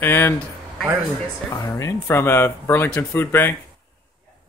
and Irene. Irene. Irene from uh, Burlington Food Bank.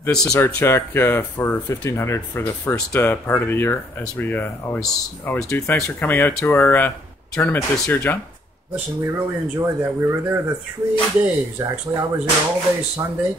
This is our check uh, for fifteen hundred for the first uh, part of the year, as we uh, always always do. Thanks for coming out to our uh, tournament this year, John. Listen, we really enjoyed that. We were there the three days, actually. I was there all day Sunday.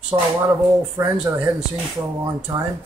Saw a lot of old friends that I hadn't seen for a long time.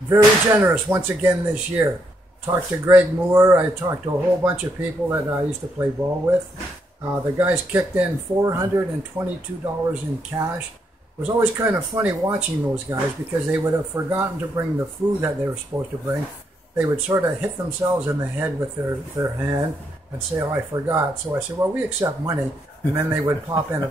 Very generous once again this year. Talked to Greg Moore. I talked to a whole bunch of people that I used to play ball with. Uh, the guys kicked in $422 in cash. It was always kind of funny watching those guys because they would have forgotten to bring the food that they were supposed to bring. They would sort of hit themselves in the head with their, their hand and say, Oh, I forgot. So I said, Well, we accept money. And then they would pop in a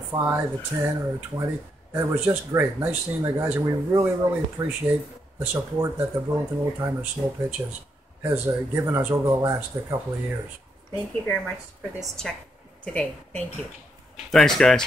five, a 10, or a 20. And it was just great. Nice seeing the guys. And we really, really appreciate the support that the Burlington Old Timers Slo Pitch has, has uh, given us over the last couple of years. Thank you very much for this check today. Thank you. Thanks, guys.